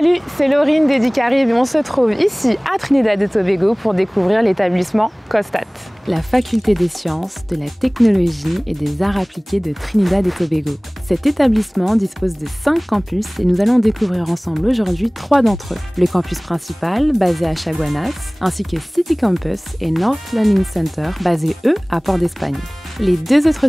Salut, c'est Laurine d'Edicarib et on se trouve ici à Trinidad et Tobago pour découvrir l'établissement Costat. La faculté des sciences, de la technologie et des arts appliqués de Trinidad et Tobago. Cet établissement dispose de 5 campus et nous allons découvrir ensemble aujourd'hui trois d'entre eux. Le campus principal, basé à Chaguanas, ainsi que City Campus et North Learning Center, basés eux à Port d'Espagne. Les deux autres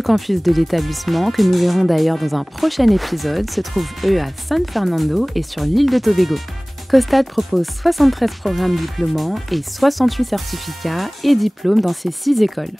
campus de l'établissement, que nous verrons d'ailleurs dans un prochain épisode, se trouvent eux à San Fernando et sur l'île de Tobago. Costad propose 73 programmes diplômants et 68 certificats et diplômes dans ces 6 écoles.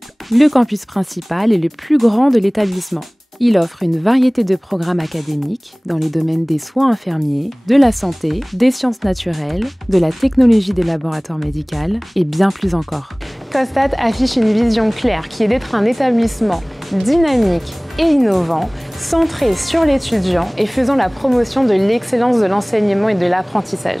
Le campus principal est le plus grand de l'établissement. Il offre une variété de programmes académiques dans les domaines des soins infirmiers, de la santé, des sciences naturelles, de la technologie des laboratoires médicaux et bien plus encore. Costat affiche une vision claire qui est d'être un établissement dynamique et innovant, centré sur l'étudiant et faisant la promotion de l'excellence de l'enseignement et de l'apprentissage.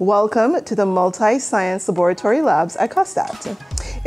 Welcome to the Multi-Science Laboratory Labs at COSTAATT.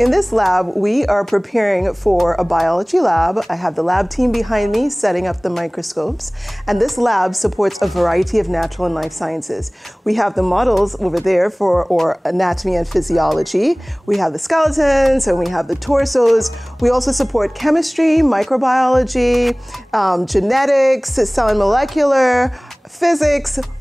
In this lab, we are preparing for a biology lab. I have the lab team behind me setting up the microscopes, and this lab supports a variety of natural and life sciences. We have the models over there for or anatomy and physiology. We have the skeletons and we have the torsos. We also support chemistry, microbiology, um, genetics, cell and molecular, physics,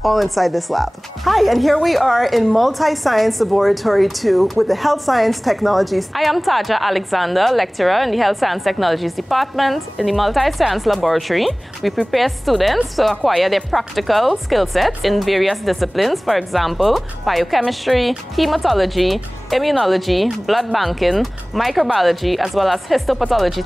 all inside this lab. Hi, and here we are in Multi-Science Laboratory 2 with the Health Science Technologies. I am Taja Alexander, lecturer in the Health Science Technologies Department. In the Multi-Science Laboratory, we prepare students to acquire their practical skill sets in various disciplines, for example, biochemistry, hematology, immunology, blood banking, microbiology, as well as histopathology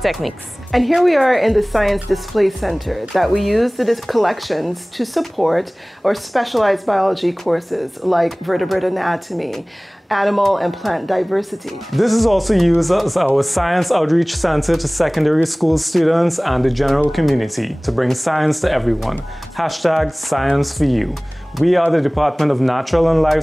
techniques. And here we are in the Science Display Center that we use the collections to support our specialized biology courses like vertebrate anatomy, animal and plant diversity. This is also used as our Science Outreach Center to secondary school students and the general community to bring science to everyone. Hashtag Science for You. We are the Department of Natural and Life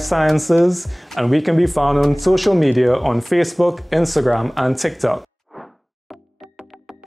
Sciences, and we can be found on social media on Facebook, Instagram, and TikTok.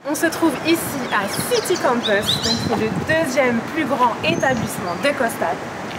On se trouve ici à City Campus, donc c'est le deuxième plus grand établissement de Costa.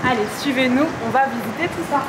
Allez, suivez-nous, on va visiter tout ça.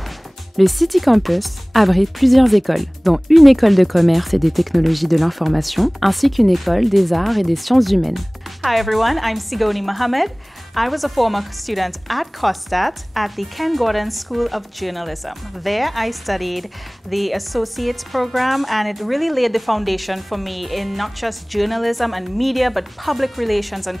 Le City Campus abrite plusieurs écoles, dont une école de commerce et des technologies de l'information, ainsi qu'une école des arts et des sciences humaines. Hi everyone, I'm Sigoni Mohammed. I was a former student at COSTAATT at the Ken Gordon School of Journalism. There I studied the Associates program and it really laid the foundation for me in not just journalism and media but public relations and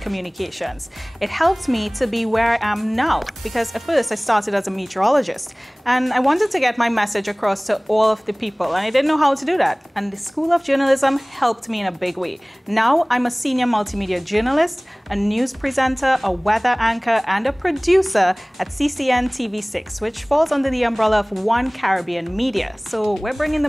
communications. It helped me to be where I am now because at first I started as a meteorologist and I wanted to get my message across to all of the people and I didn't know how to do that and the School of Journalism helped me in a big way. Now I'm a senior multimedia journalist, a news presenter, a web weather anchor and a producer at CCN TV6, which falls under the umbrella of One Caribbean Media. So we're bringing the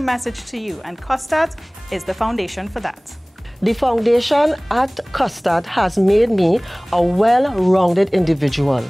message to you, and COSTAATT is the foundation for that. The foundation at COSTAATT has made me a well-rounded individual,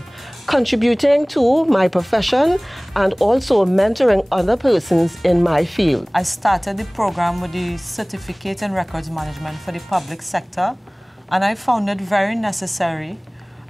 contributing to my profession and also mentoring other persons in my field. I started the program with the Certificate in Records Management for the public sector, and I found it very necessary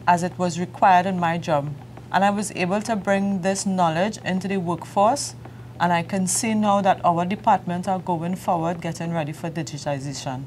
as it was required in my job. And I was able to bring this knowledge into the workforce and I can see now that our departments are going forward getting ready for digitization.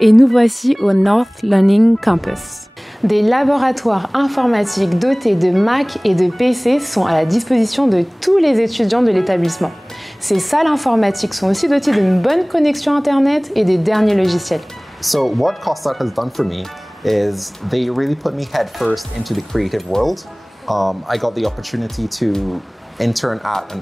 Et nous voici au North Learning Campus. Des laboratoires informatiques dotés de Mac et de PC sont à la disposition de tous les étudiants de l'établissement. Ces salles informatiques sont aussi dotées d'une bonne connexion Internet et des derniers logiciels. So what COSTAT has done for me is they really put me headfirst into the creative world. Um, I got the opportunity to intern at an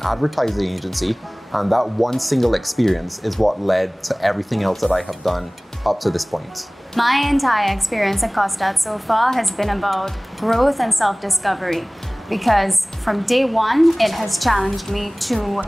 advertising agency, and that one single experience is what led to everything else that I have done up to this point. My entire experience at COSTAATT so far has been about growth and self-discovery because from day one, it has challenged me to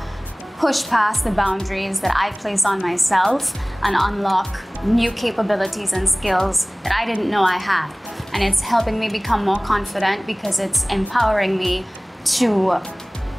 push past the boundaries that I place on myself and unlock new capabilities and skills that I didn't know I had. And it's helping me become more confident because it's empowering me to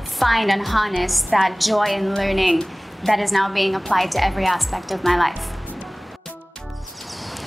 find and harness that joy in learning that is now being applied to every aspect of my life.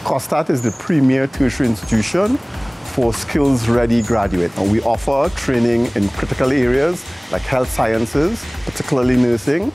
COSTAATT is the premier tertiary institution for skills-ready graduates. We offer training in critical areas like health sciences, particularly nursing,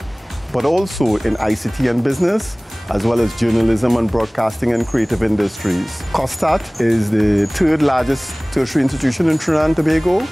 but also in ICT and business, as well as journalism and broadcasting and creative industries. COSTAATT is the third largest tertiary institution in Trinidad and Tobago,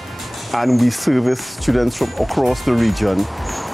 and we service students from across the region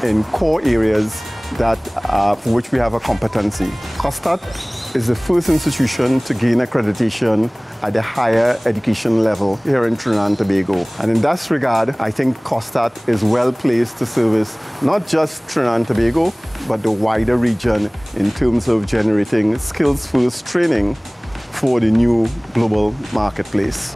in core areas that, uh, for which we have a competency. COSTAATT is the first institution to gain accreditation at the higher education level here in Trinidad and Tobago. And in that regard, I think COSTAATT is well placed to service not just Trinidad and Tobago, but the wider region in terms of generating skills-first training for the new global marketplace.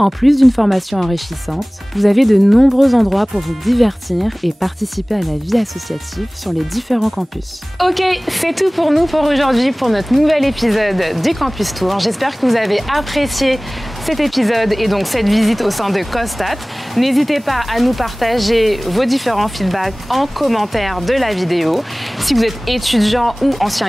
En plus d'une formation enrichissante, vous avez de nombreux endroits pour vous divertir et participer à la vie associative sur les différents campus. Ok, c'est tout pour nous pour aujourd'hui pour notre nouvel épisode du Campus Tour. J'espère que vous avez apprécié cet épisode et donc cette visite au sein de Costat. N'hésitez pas à nous partager vos différents feedbacks en commentaire de la vidéo si vous êtes étudiant ou ancien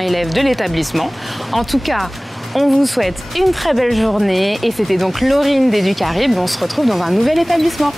élève de l'établissement. En tout cas, on vous souhaite une très belle journée et c'était donc Laurine d'Educarib. On se retrouve dans un nouvel établissement.